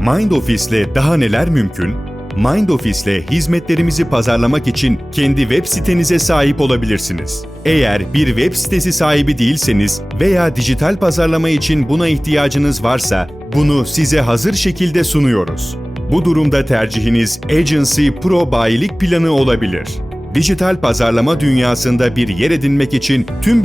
Mind Office ile daha neler mümkün? Mind Office ile hizmetlerimizi pazarlamak için kendi web sitenize sahip olabilirsiniz. Eğer bir web sitesi sahibi değilseniz veya dijital pazarlama için buna ihtiyacınız varsa bunu size hazır şekilde sunuyoruz. Bu durumda tercihiniz Agency Pro bayilik planı olabilir. Dijital pazarlama dünyasında bir yer edinmek için tüm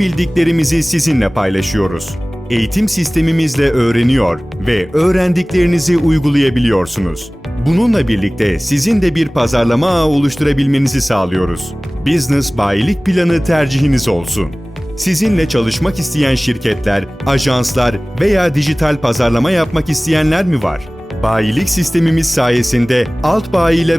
bildiklerimizi sizinle paylaşıyoruz. Eğitim sistemimizle öğreniyor ve öğrendiklerinizi uygulayabiliyorsunuz. Bununla birlikte sizin de bir pazarlama ağı oluşturabilmenizi sağlıyoruz. Business bayilik planı tercihiniz olsun. Sizinle çalışmak isteyen şirketler, ajanslar veya dijital pazarlama yapmak isteyenler mi var? Bayilik sistemimiz sayesinde alt bayiler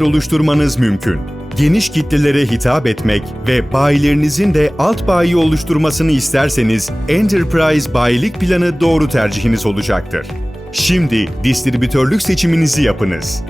oluşturmanız mümkün. Geniş kitlelere hitap etmek ve bayilerinizin de alt bayi oluşturmasını isterseniz Enterprise bayilik planı doğru tercihiniz olacaktır. Şimdi distribütörlük seçiminizi yapınız.